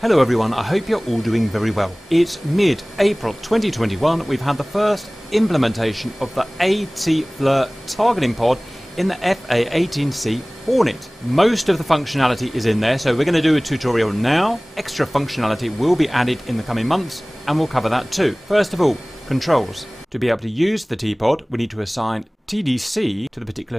Hello everyone, I hope you're all doing very well. It's mid-April 2021, we've had the first implementation of the ATFLIR targeting pod in the FA-18C Hornet. Most of the functionality is in there, so we're going to do a tutorial now. Extra functionality will be added in the coming months, and we'll cover that too. First of all, controls. To be able to use the T-Pod, we need to assign TDC to the particular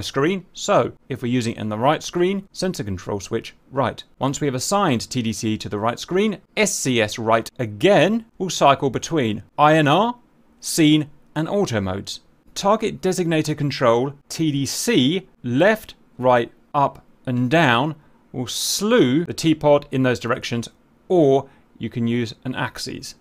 screen. So, if we're using it in the right screen, sensor control switch right. Once we have assigned TDC to the right screen, SCS right again will cycle between INR, scene, and auto modes. Target designator control TDC left, right, up, and down will slew the T-Pod in those directions, or you can use an axis.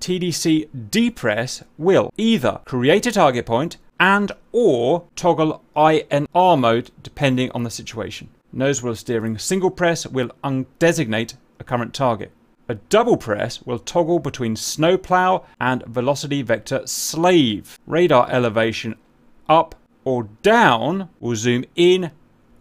TDC depress will either create a target point and or toggle INR mode depending on the situation. Nose wheel steering single press will undesignate a current target. A double press will toggle between snowplow and velocity vector slave. Radar elevation up or down will zoom in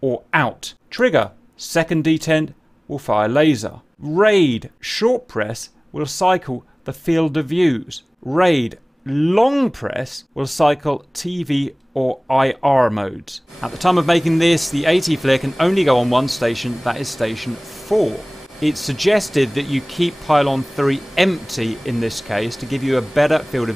or out. Trigger second detent will fire laser. RAID short press will cycle the field of views. RAID long press will cycle TV or IR modes. At the time of making this, the ATFLIR can only go on one station, that is station 4. It's suggested that you keep pylon 3 empty in this case to give you a better field of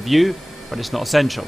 view, but it's not essential.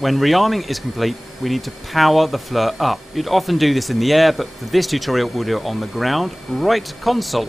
When rearming is complete, we need to power the FLIR up. You'd often do this in the air, but for this tutorial we'll do it on the ground. Right console,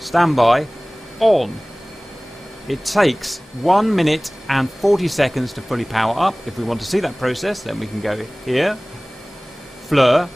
standby, on. It takes 1 minute and 40 seconds to fully power up. If we want to see that process, then we can go here, FLIR.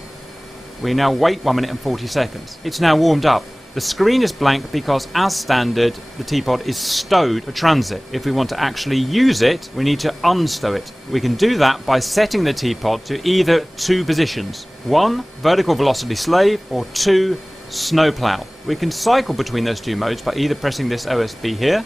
We now wait 1 minute and 40 seconds. It's now warmed up. The screen is blank because, as standard, the T-Pod is stowed for transit. If we want to actually use it, we need to unstow it. We can do that by setting the T-Pod to either two positions. One, vertical velocity slave, or two, snowplow. We can cycle between those two modes by either pressing this OSB here,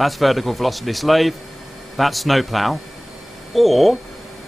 that's vertical velocity slave, that's snowplow, or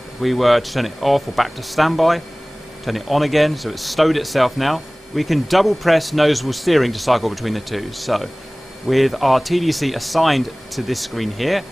if we were to turn it off or back to standby, turn it on again so it's stowed itself now, we can double press nose wheel steering to cycle between the two. So with our TDC assigned to this screen here,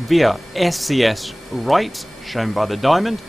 via SCS right, shown by the diamond,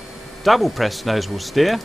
double press nose wheel steer,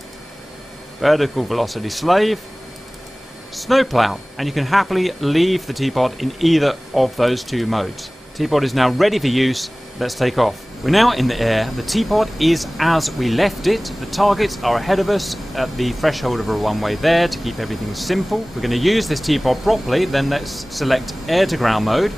vertical velocity slave, snowplow, and you can happily leave the T-Pod in either of those two modes. T-Pod is now ready for use, let's take off. We're now in the air, the T-Pod is as we left it, the targets are ahead of us at the threshold of a runway there to keep everything simple. We're going to use this T-Pod properly, then let's select air to ground mode.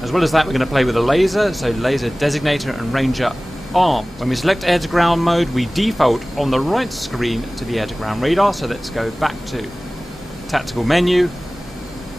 As well as that we're going to play with a laser, so laser designator and ranger arm. When we select air to ground mode we default on the right screen to the air to ground radar, so let's go back to tactical menu,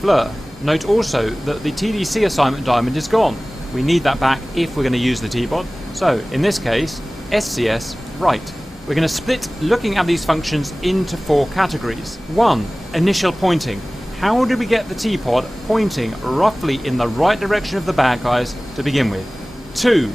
FLIR. Note also that the TDC assignment diamond is gone. We need that back if we're going to use the T-Pod. So in this case, SCS right. We're going to split looking at these functions into four categories. One, initial pointing. How do we get the T-Pod pointing roughly in the right direction of the bad guys to begin with? Two,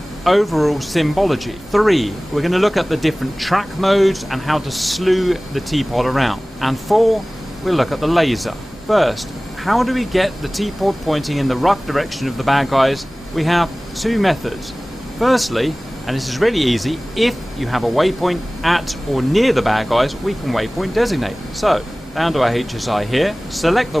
overall symbology. Three, we're going to look at the different track modes and how to slew the T-Pod around. And four, we'll look at the laser. First, how do we get the T-Pod pointing in the rough direction of the bad guys? We have two methods. Firstly, and this is really easy, if you have a waypoint at or near the bad guys, we can waypoint designate. So, down to our HSI here, select the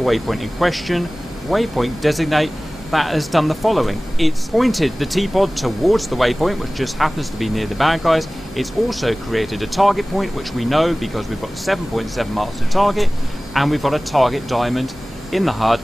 waypoint in question, waypoint designate, that has done the following. It's pointed the T-Pod towards the waypoint, which just happens to be near the bad guys. It's also created a target point, which we know because we've got 7.7 miles to target, and we've got a target diamond in the HUD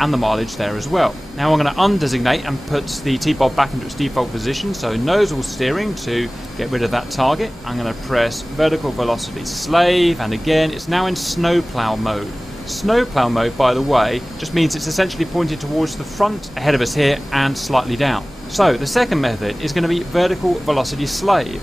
and the mileage there as well. Now I'm going to undesignate and put the T-Pod back into its default position, so nose steering to get rid of that target. I'm going to press vertical velocity slave, and again it's now in snowplow mode. Snowplow mode, by the way, just means it's essentially pointed towards the front ahead of us here and slightly down. So the second method is going to be vertical velocity slave.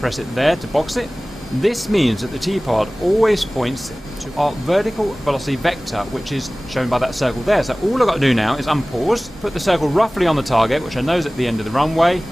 Press it there to box it. This means that the T-Pod always points to our vertical velocity vector, which is shown by that circle there. So all I've got to do now is unpause, put the circle roughly on the target, which I know is at the end of the runway,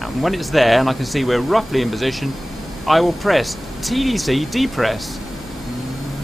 and when it's there and I can see we're roughly in position, I will press TDC depress.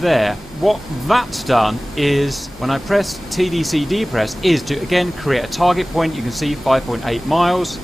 There. what that's done is when I press TDC depress is to again create a target point. You can see 5.8 miles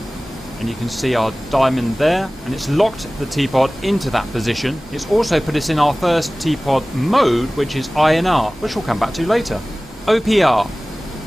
and you can see our diamond there and it's locked the T-pod into that position. It's also put us in our first T-pod mode which is INR which we'll come back to later. OPR.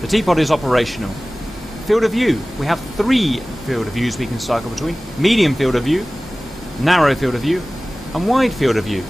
The T-pod is operational. Field of view. We have three field of views we can cycle between. Medium field of view, narrow field of view and wide field of view.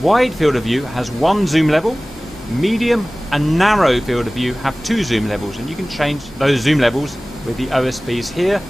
Wide field of view has one zoom level, medium and narrow field of view have two zoom levels and you can change those zoom levels with the OSBs here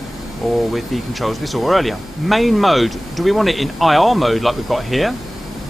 or with the controls we saw earlier. Main mode, do we want it in IR mode like we've got here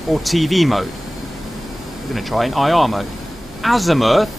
or TV mode? We're going to try in IR mode. Azimuth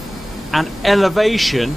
and elevation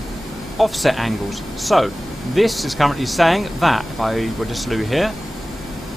offset angles. So this is currently saying that if I were to slew here,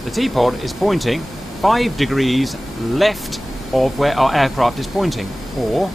the T-pod is pointing 5 degrees left of where our aircraft is pointing, or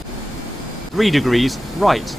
3 degrees right.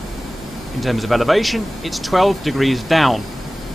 In terms of elevation, it's 12 degrees down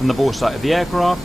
from the bore sight of the aircraft,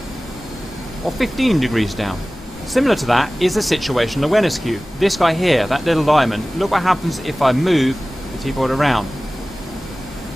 or 15 degrees down. Similar to that is the situational awareness cube. This guy here, that little diamond, look what happens if I move the T-pod around.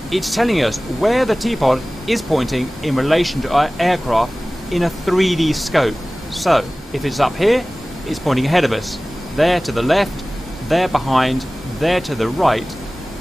It's telling us where the T-pod is pointing in relation to our aircraft in a 3D scope. So, if it's up here, it's pointing ahead of us. There to the left, there behind, there to the right,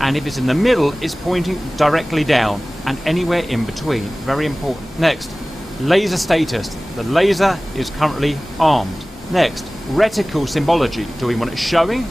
and if it's in the middle, it's pointing directly down, and anywhere in between. Very important. Next, laser status. The laser is currently armed. Next, reticle symbology. Do we want it showing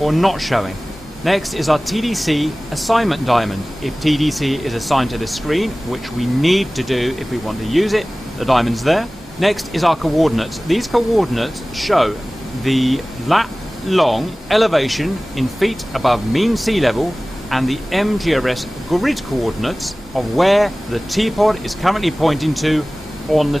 or not showing? Next is our TDC assignment diamond. If TDC is assigned to the screen, which we need to do if we want to use it, the diamond's there. Next is our coordinates. These coordinates show the lat long elevation in feet above mean sea level and the MGRS grid coordinates of where the T-pod is currently pointing to on the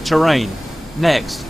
terrain. Next,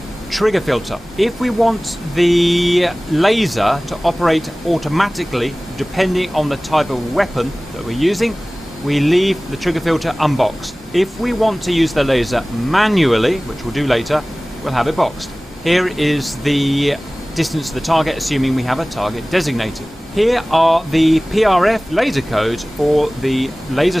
trigger filter. If we want the laser to operate automatically depending on the type of weapon that we're using, we leave the trigger filter unboxed. If we want to use the laser manually, which we'll do later, we'll have it boxed. Here is the distance to the target, assuming we have a target designated. Here are the PRF laser codes for the laser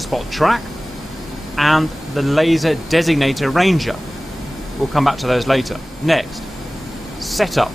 spot track and the laser designator ranger. We'll come back to those later. Next, setup.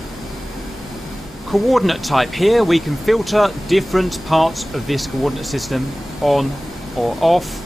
Coordinate type. Here we can filter different parts of this coordinate system on or off.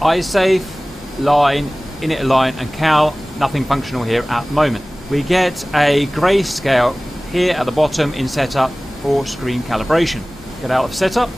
iSafe, line, init align and cal, nothing functional here at the moment. We get a grayscale here at the bottom in setup for screen calibration. Get out of setup.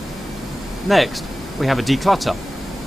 Next, we have a declutter.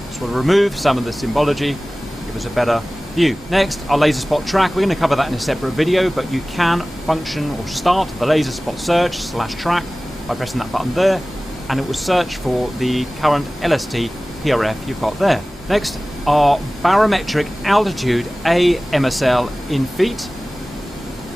This will remove some of the symbology, give us a better view. Next, our laser spot track. We're going to cover that in a separate video, but you can function or start the laser spot search slash track by pressing that button there and it will search for the current LST PRF you've got there. Next are barometric altitude AMSL in feet,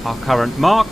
our current Mach,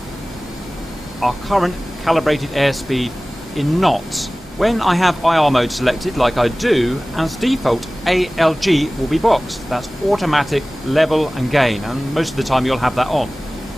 our current calibrated airspeed in knots. When I have IR mode selected, like I do, as default, ALG will be boxed. That's automatic level and gain, and most of the time you'll have that on.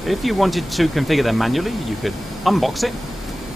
If you wanted to configure them manually, you could unbox it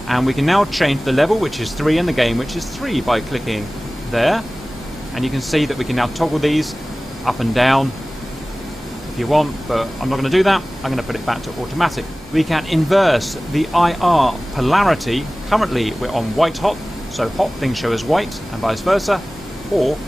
and we can now change the level which is 3 and the gain which is 3 by clicking there and you can see that we can now toggle these up and down if you want but I'm not going to do that. I'm going to put it back to automatic. We can inverse the IR polarity. Currently we're on white hot so hot things show as white and vice versa or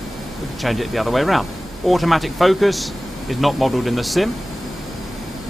we can change it the other way around. Automatic focus is not modelled in the sim.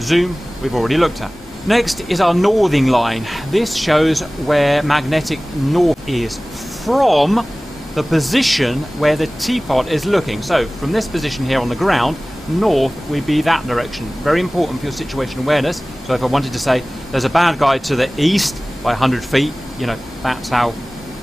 Zoom we've already looked at. Next is our northing line. This shows where magnetic north is from the position where the T-pod is looking. So from this position here on the ground, north would be that direction. Very important for your situation awareness. So if I wanted to say there's a bad guy to the east by 100 feet, you know, that's how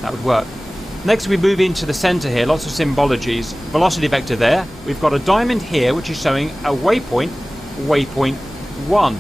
that would work. Next we move into the center here, lots of symbologies. Velocity vector there. We've got a diamond here which is showing a waypoint, waypoint 1.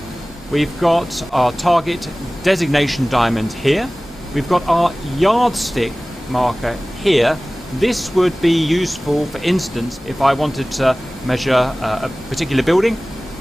We've got our target designation diamond here. We've got our yardstick marker here. This would be useful, for instance, if I wanted to measure uh, a particular building,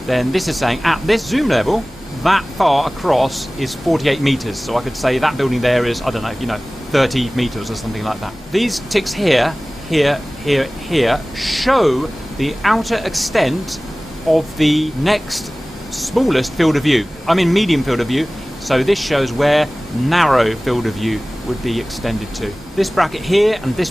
then this is saying at this zoom level, that far across is 48 meters. So I could say that building there is, I don't know, you know, 30 meters or something like that. These ticks here, here, here, here show the outer extent of the next smallest field of view. I'm in medium field of view, so this shows where narrow field of view would be extended to. This bracket here and this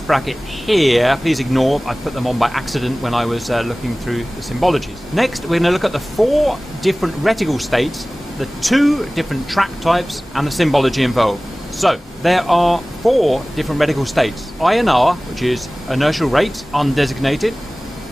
bracket here, please ignore, I put them on by accident when I was uh, looking through the symbologies. Next, we're going to look at the four different reticle states, the two different track types, and the symbology involved. So, there are four different reticle states. INR, which is inertial rate, undesignated,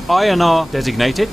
INR designated,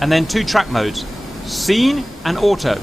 and then two track modes, scene and auto.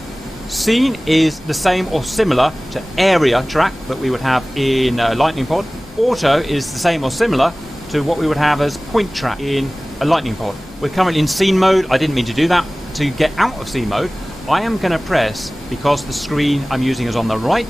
Scene is the same or similar to area track that we would have in a Lightning Pod. Auto is the same or similar to what we would have as point track in a Lightning Pod. We're currently in scene mode. I didn't mean to do that. To get out of scene mode, I am going to press, because the screen I'm using is on the right,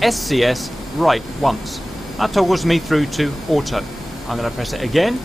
SCS right once. That toggles me through to auto. I'm going to press it again.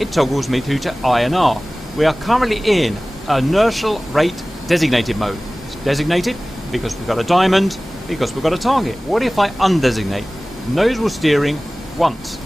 It toggles me through to INR. We are currently in inertial rate designated mode. Designated because we've got a diamond, because we've got a target. What if I undesignate? Nozzle steering once.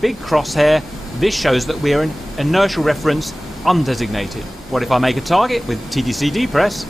Big crosshair. This shows that we're in inertial reference undesignated. What if I make a target with TDC press?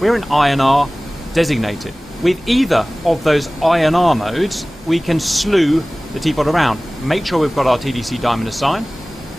We're in INR designated. With either of those INR modes, we can slew the T-pod around. Make sure we've got our TDC diamond assigned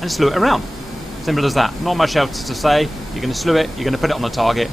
and slew it around. Simple as that. Not much else to say. You're going to slew it, you're going to put it on the target,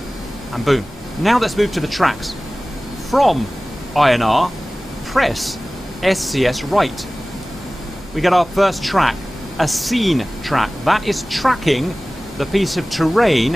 and boom. Now let's move to the tracks. From INR, press SCS right. We get our first track, a scene track. That is tracking the piece of terrain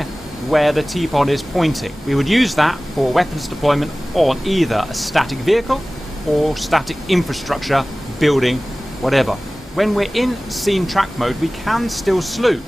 where the T-pod is pointing. We would use that for weapons deployment on either a static vehicle or static infrastructure, building, whatever. When we're in scene track mode, we can still slew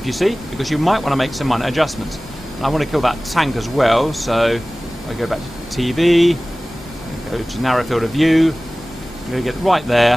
if you see, because you might want to make some minor adjustments. I want to kill that tank as well, so I go back to TV, go to narrow field of view, I'm going to get right there.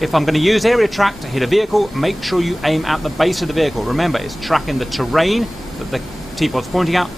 If I'm going to use area track to hit a vehicle, make sure you aim at the base of the vehicle. Remember, it's tracking the terrain that the T-pod's pointing at,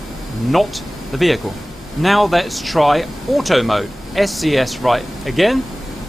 not the vehicle. Now let's try auto mode. SCS right again.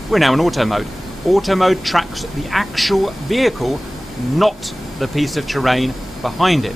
We're now in auto mode. Auto mode tracks the actual vehicle, not the piece of terrain behind it.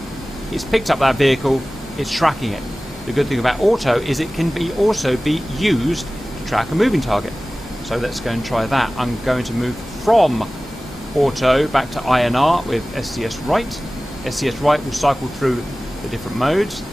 It's picked up that vehicle, it's tracking it. The good thing about auto is it can be also be used to track a moving target. So let's go and try that. I'm going to move from auto back to INR with SCS right. SCS right will cycle through the different modes.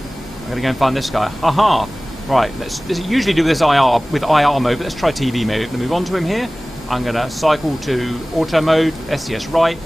I'm going to go and find this guy. Haha! Right, let's, let's usually do this IR with IR mode, but let's try TV mode. Move on to him here. I'm going to cycle to auto mode, SCS right,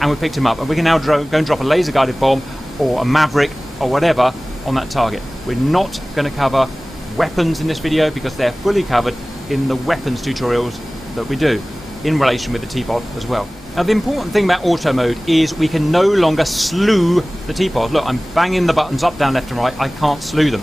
and we picked him up. And we can now go and drop a laser guided bomb or a Maverick or whatever on that target. We're not going to cover weapons in this video because they're fully covered in the weapons tutorials that we do in relation with the T-pod as well. Now the important thing about auto mode is we can no longer slew the T-pod. Look, I'm banging the buttons up, down, left and right. I can't slew them.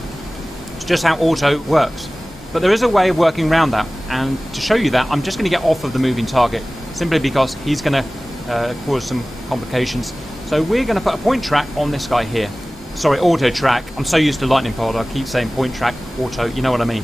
It's just how auto works. But there is a way of working around that. And to show you that, I'm just going to get off of the moving target simply because he's going to uh, cause some complications. So we're going to put a point track on this guy here. Sorry, auto track. I'm so used to lightning pod, I keep saying point track, auto, you know what I mean.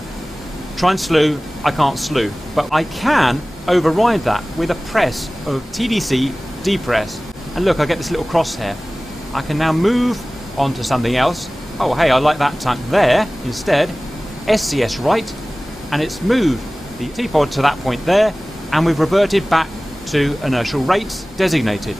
Try and slew, I can't slew. But I can override that with a press of TDC depress. And look, I get this little crosshair. I can now move on to something else. Oh, hey, I like that tank there instead. SCS right, and it's moved the T-pod to that point there, and we've reverted back to inertial rates designated.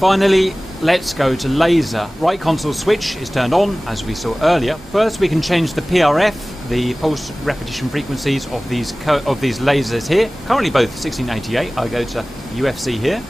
Finally, let's go to laser. Right console switch is turned on, as we saw earlier. First, we can change the PRF, the pulse repetition frequencies of these of these lasers here. Currently both 1688. I go to UFC here.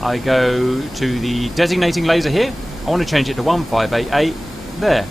I go to the designating laser here. I want to change it to 1588 there.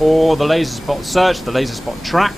Or the laser spot search, the laser spot track.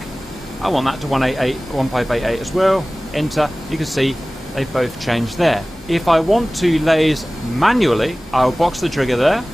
I want that to 188, 1588 as well. Enter. You can see they've both changed there. If I want to laze manually, I'll box the trigger there.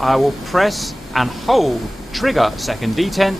I will press and hold trigger second detent,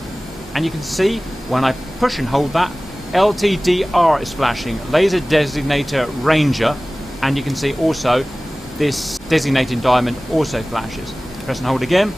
and you can see when I push and hold that, LTDR is flashing, laser designator ranger, and you can see also this designating diamond also flashes. Press and hold again.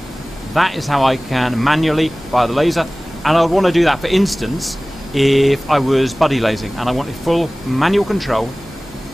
That is how I can manually fire the laser, and I'd want to do that for instance if I was buddy lasing and I wanted full manual control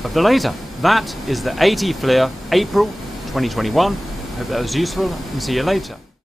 of the laser. That is the ATFLIR April 2021. Hope that was useful and see you later.